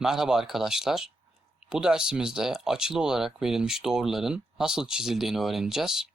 Merhaba arkadaşlar. Bu dersimizde açılı olarak verilmiş doğruların nasıl çizildiğini öğreneceğiz.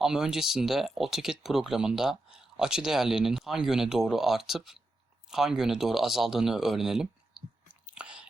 Ama öncesinde AutoCAD programında açı değerlerinin hangi yöne doğru artıp hangi yöne doğru azaldığını öğrenelim.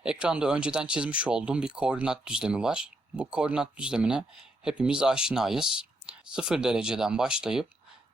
Ekranda önceden çizmiş olduğum bir koordinat düzlemi var. Bu koordinat düzlemine hepimiz aşinayız. 0 dereceden başlayıp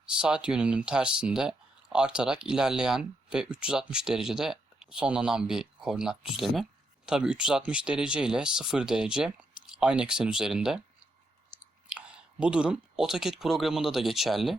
saat yönünün tersinde artarak ilerleyen ve 360 derecede sonlanan bir koordinat düzlemi. Tabi 360 derece ile 0 derece aynı eksen üzerinde. Bu durum AutoCAD programında da geçerli.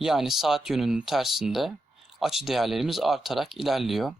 Yani saat yönünün tersinde açı değerlerimiz artarak ilerliyor.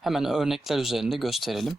Hemen örnekler üzerinde gösterelim.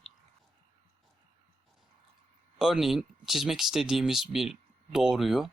Örneğin çizmek istediğimiz bir doğruyu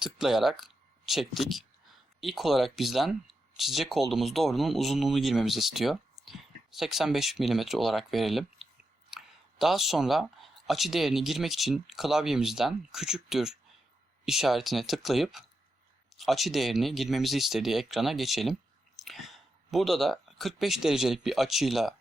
tıklayarak çektik. İlk olarak bizden çizecek olduğumuz doğrunun uzunluğunu girmemizi istiyor. 85 mm olarak verelim. Daha sonra açı değerini girmek için klavyemizden küçüktür işaretine tıklayıp açı değerini girmemizi istediği ekrana geçelim. Burada da 45 derecelik bir açıyla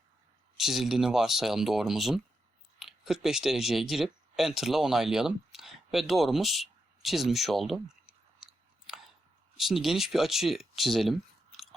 çizildiğini varsayalım doğrumuzun. 45 dereceye girip Enter'la onaylayalım ve doğrumuz çizilmiş oldu. Şimdi geniş bir açı çizelim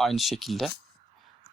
aynı şekilde.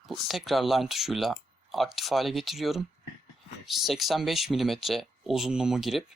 Bu tekrar line tuşuyla aktif hale getiriyorum. 85 mm uzunluğumu girip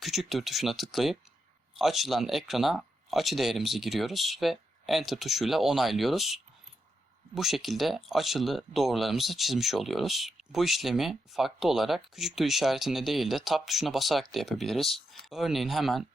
küçüktür tuşuna tıklayıp açılan ekrana açı değerimizi giriyoruz ve enter tuşuyla onaylıyoruz. Bu şekilde açılı doğrularımızı çizmiş oluyoruz. Bu işlemi farklı olarak küçüktür işaretinde değil de tab tuşuna basarak da yapabiliriz. Örneğin hemen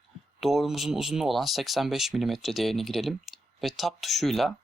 doğrumuzun uzunluğu olan 85 mm değerini girelim ve tab tuşuyla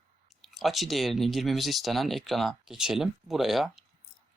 açı değerini girmemizi istenen ekrana geçelim. Buraya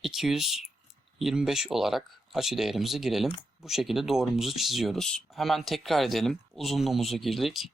225 olarak açı değerimizi girelim. Bu şekilde doğrumuzu çiziyoruz. Hemen tekrar edelim. Uzunluğumuzu girdik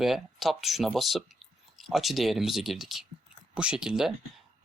ve tab tuşuna basıp açı değerimizi girdik. Bu şekilde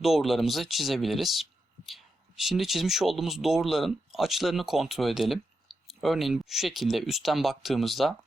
doğrularımızı çizebiliriz. Şimdi çizmiş olduğumuz doğruların açılarını kontrol edelim. Örneğin şu şekilde üstten baktığımızda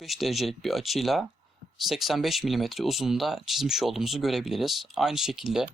5 derecelik bir açıyla 85 mm uzunluğunda çizmiş olduğumuzu görebiliriz. Aynı şekilde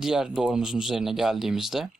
diğer doğrumuzun üzerine geldiğimizde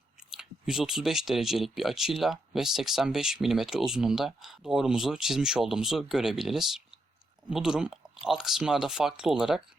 135 derecelik bir açıyla ve 85 mm uzunluğunda doğrumuzu çizmiş olduğumuzu görebiliriz. Bu durum alt kısımlarda farklı olarak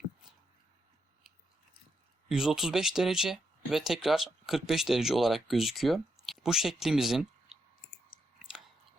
135 derece ve tekrar 45 derece olarak gözüküyor. Bu şeklimizin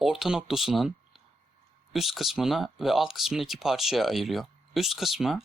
orta noktasının üst kısmını ve alt kısmını iki parçaya ayırıyor. Üst kısmı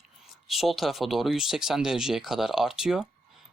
sol tarafa doğru 180 dereceye kadar artıyor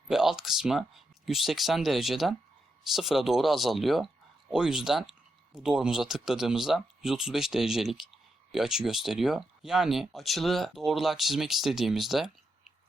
ve alt kısmı 180 dereceden sıfıra doğru azalıyor. O yüzden bu doğrumuza tıkladığımızda 135 derecelik bir açı gösteriyor. Yani açılı doğrular çizmek istediğimizde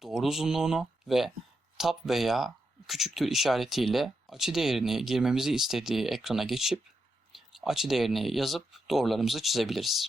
doğru uzunluğunu ve tab veya küçüktür işaretiyle açı değerini girmemizi istediği ekrana geçip açı değerini yazıp doğrularımızı çizebiliriz.